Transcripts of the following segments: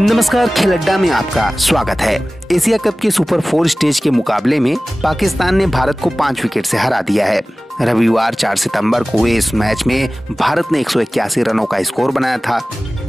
नमस्कार, खेल अड्डा में आपका स्वागत है। एशिया कप के सुपर फोर स्टेज के मुकाबले में पाकिस्तान ने भारत को पाँच विकेट से हरा दिया है। रविवार 4 सितंबर को हुए इस मैच में भारत ने एक सौ इक्यासी रनों का स्कोर बनाया था।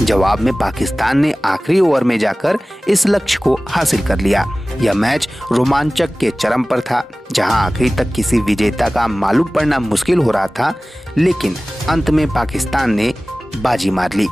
जवाब में पाकिस्तान ने आखिरी ओवर में जाकर इस लक्ष्य को हासिल कर लिया। यह मैच रोमांचक के चरम पर था, जहाँ आखिरी तक किसी विजेता का मालूम पड़ना मुश्किल हो रहा था, लेकिन अंत में पाकिस्तान ने बाजी मार ली।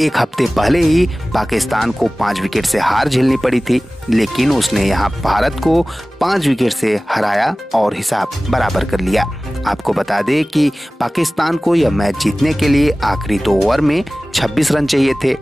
एक हफ़्ते पहले ही पाकिस्तान को पाँच विकेट से हार झेलनी पड़ी थी, लेकिन उसने यहाँ भारत को पाँच विकेट से हराया और हिसाब बराबर कर लिया। आपको बता दें कि पाकिस्तान को यह मैच जीतने के लिए आखिरी दो ओवर में 26 रन चाहिए थे।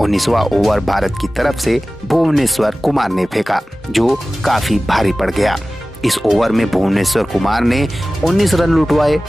उन्नीसवा ओवर भारत की तरफ़ से भुवनेश्वर कुमार ने फेंका, जो काफ़ी भारी पड़ गया। इस ओवर में भुवनेश्वर कुमार ने 19 रन लुटवाए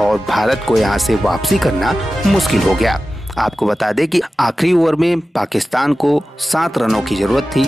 और भारत को यहाँ से वापसी करना मुश्किल हो गया। आपको बता दें कि आखिरी ओवर में पाकिस्तान को सात रनों की ज़रूरत थी।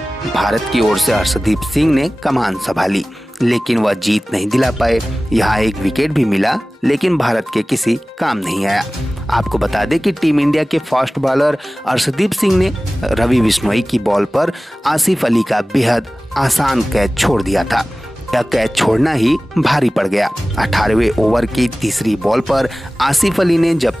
भारत की ओर से हर्षदीप सिंह ने कमान संभाली, लेकिन वह जीत नहीं दिला पाए। यहाँ एक विकेट भी मिला, लेकिन भारत के किसी काम नहीं आया। आपको बता दें कि टीम इंडिया के फास्ट बॉलर अर्शदीप सिंह ने रवि बिश्नोई की बॉल पर आसिफ अली का बेहद आसान कैच छोड़ दिया था। यह कैच छोड़ना ही भारी पड़ गया। अठारहवें ओवर की तीसरी बॉल पर आसिफ अली ने जब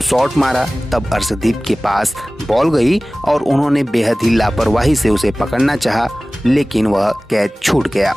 शॉट मारा, तब अर्शदीप के पास बॉल गई और उन्होंने बेहद ही लापरवाही से उसे पकड़ना चाहा, लेकिन वह कैच छूट गया।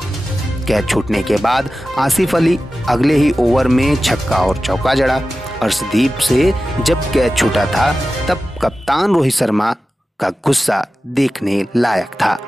कैच छूटने के बाद आसिफ अली अगले ही ओवर में छक्का और चौका जड़ा। अर्शदीप से जब कैच छूटा था, तब कप्तान रोहित शर्मा का गुस्सा देखने लायक था।